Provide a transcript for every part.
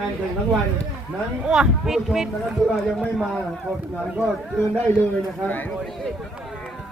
การแข่งทั้งวันนั้นโอ้ยปิผู้ดชปิมดนะครับที่ว่ายังไม่มาขอสนานก็เชิญได้เลยนะครับ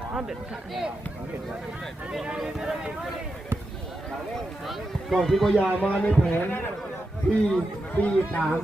เอาเด็ดขาดก่อนที่ก็ยามาในแผนที่ปีสาม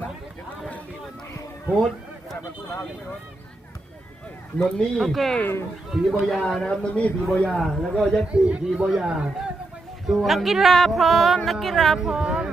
โพสต์นนนี่โอเคสีบอยานะครับนนนี่สีบอยา แล้วก็ยักษ์สีสีบอยาส่วนักกีฬาพร้อม นักกีฬาพร้อม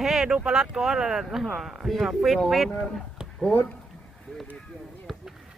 เฮ้ดูประลัดก่อนเลยนะฮะที่ฟิตสองฟิตนะครับโค้ด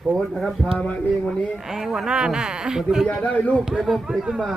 โค้ดนะครับพามาเองวันนี้ไอหัวหน้าน่ะปฏิบัติยาได้ลูกเตะบอลเตะขึ้นมา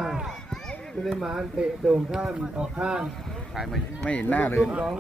ก็เลยหมาเตะโด่งข้ามออกข้างถ่ายไม่ไม่เห็นหน้าเลยลูกของ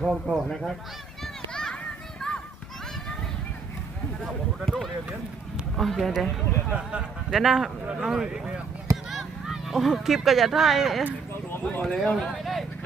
คลองต่อนะครับโอ้เดี๋ยวเดี๋ยวเดี๋ยวนะน้องโอ้คลิปก็จะถ่ายลูกมาแล้ว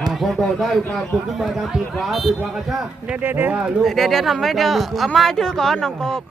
อ่าคลองต่อได้ความบุกขึ้นมาทางปีกขวาปีกขวากระชากเดี๋ยวเดี๋ยวเดี๋ยวพราะาลูกเดี๋ยวเดี๋ยวทำไมเดี๋ยวเอาไม้ถือก่อนน้องกบ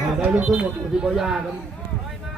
อ่าได้ลูกทั้งหมดปฏิบัติยาครับ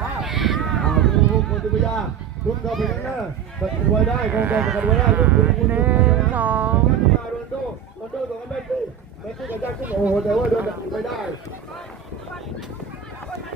อ่าลูกปฏิบัติยาลูกเข้าไปข้างหน้าประกันไว้ได้คลองต่อประกันไว้ได้ลูกลูกลูกหนึ่งสองมาโรนโดโรนโดส่งให้เมสซี่เมสซี่กระชากขึ้นโอ้โหแต่ว่าโดนดักไม่ได้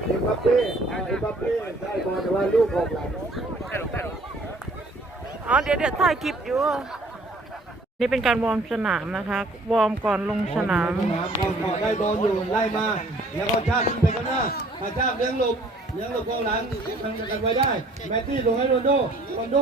เอ็มบัปเป้อ่าเอ็มบัปเป้ได้บอลแต่ว่าลูกออกหลัง อ๋อเดี๋ยวเดี๋ยวถ่ายคลิปอยู่ นี่เป็นการวอร์มสนามนะคะ วอร์มก่อนลงสนามสนามก่อได้บอลอยู่ไล่มาแล้วก็ชาติขึ้นไปข้างหน้าถ้าชาติเลี้ยงหลบเลี้ยงหลบกองหลังทำกันไว้ได้ แมตตี้ลงให้โรนโดโรนโด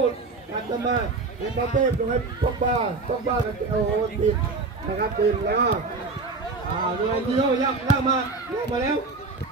กัดกันมาเอ็มบัปเป้ลงให้ป็อกบ้าป็อกบ้ากันโอ้โหติดนะครับติดแล้วก็อ่าโรนัลดิโญ่ยักล่ามาลงมาแล้ว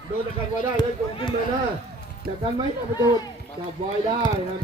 โดนตะกันไว้ได้เลยตรงขึ้นมาหน้าจับกันไหมจับประตูจับไว้ได้นะ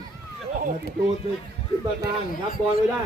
ครับประตูติดขึ้นมากลางรับบอลไว้ได้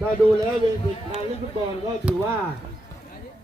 ถ้าดูแล้วเป็นสิทธิ์การเล่นฟุตบอลก็ถือว่า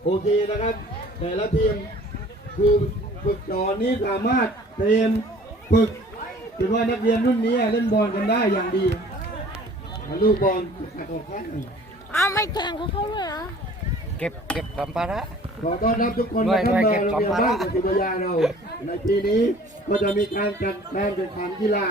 โอเคนะครับ แต่ละทีมคือฝึกสอนนี้สามารถเตรียมฝึกถือว่านักเรียนรุ่นนี้เล่นบอลกันได้อย่างดีลูกบอลขัดออกข้างอ้าวไม่แข่งกับเขาเลยเหรอเก็บเก็บสัมภาระขอต้อนรับทุกคนด้วยนะครับด้วยมาเก็บโรงเรียนสัมภาระบ้านกับศิบยาเรา ในปีนี้ก็จะมีการจัดการแข่งขันกีฬา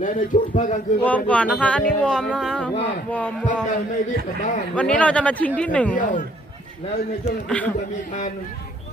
และในช่วงพักกลางคืนวอร์มก่อนนะคะ อันนี้วอร์มนะคะว่าวอร์มวอร์มท่านใดไม่รีบกลับบ้านวันนี้เราจะมาชิงที่หนึ่งแล้วในช่วงกลางคืนก็จะมีการ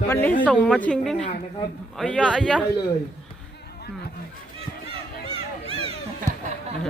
วันนี้ส่งมาชิงที่หนึ่งนะครับเอาเยอะเอาเยอะได้เลย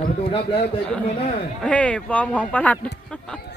ประตูรับแล้วแต่ขึ้นมาหน้าเฮ้ยฟอร์มของประหลัด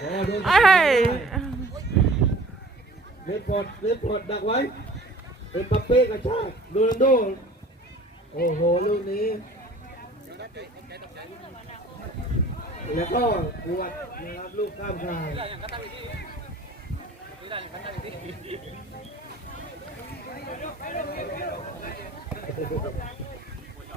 โอ้โดนเอ้ยเรดฟอร์ดเรดฟอร์ดดักไว้ เป็นปัปเป้กระชากโรนัลโด โอ้โห ลูกนี้ แล้วก็ปวดนะครับลูกข้ามคาย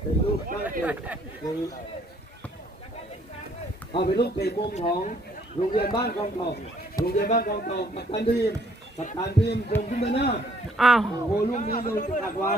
เป็นลูกข้ามเตะเอาเป็นลูกเตะมุมของโรงเรียนบ้านกองทองโรงเรียนบ้านกองทองกับการทีมกับการทีมส่งขึ้นมาหน้าอ้าวโอ้โหลูกนี้โดนตัดไว้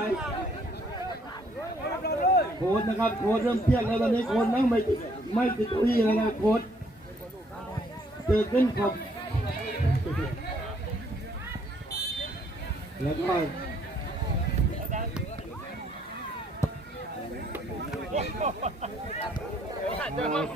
โค้ดนะครับ โค้ดเริ่มเที่ยงแล้วตอนนี้โค้ดนั่งไม่ติดไม่ติดเก้าอี้แล้วนะโค้ดเกิดขึ้นครับ แล้วก็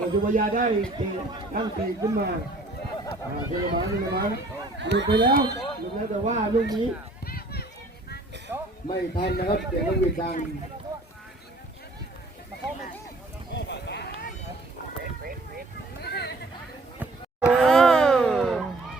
ปัจจุบันยาได้ตะตั้งตะขึ้นมาอ่าเทเลมาเทเลมาหลุดไปแล้วหลุดแล้วแต่ว่าลูกนี้ ไม่ทันนะครับเสียงนกหวีดดังเออ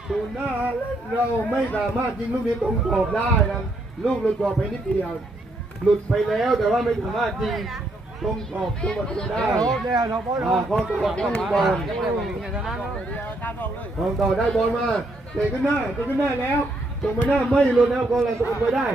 ดูหน้าเราไม่สามารถยิงลูกนี้ตรงกรอบได้นะลูกหลุดกรอบไปนิดเดียว หลุดไปแล้วแต่ว่าไม่สามารถยิงตรงกรอบตรงประตูได้อ่าพอตัวต้องบอลพอต่อได้บอลมาเตะขึ้นหน้าเตะขึ้นหน้าแล้วตรงไปหน้าไม่หลุดแล้วก็เลยตรงไปได้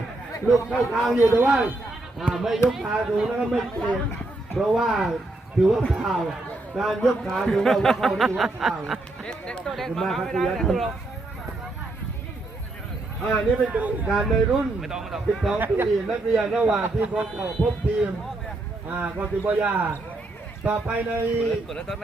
ลูกเข้าทางอยู่แต่ว่าอ่าไม่ยกขาสูงนะครับไม่เตะ เพราะว่าถือว่าข่าวการยกขาถือว่าว่าเขานี่ถือว่าข่าวขอบคุณมากครับคุณยัดอ่านี่เป็นการในรุ่น 12 ปีนักเรียนระหว่างทีมของเก่าพบทีม อ่ากองทิบอยา ต่อไปใน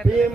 ทีม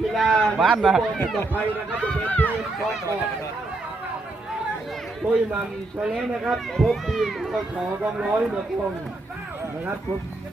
กีฬาบ้านนะต่อไปนะครับจะเป็นทีมกองเก่าโดยมันไปแล้วนะครับพบทีมกอขอกองร้อยเหนือกองนะครับผมอ่า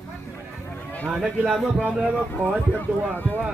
นักกีฬาเมื่อพร้อมแล้วก็ขอเตรียมตัว เพราะว่า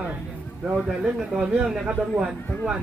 เราจะเล่นกันต่อเนื่องนะครับทั้งวันทั้งวัน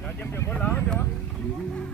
เดี๋ยวเจ็บเจ็บคนแล้วเดี๋ยว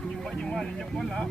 ยิงว่ายิงว่าเจ็บคนแล้ว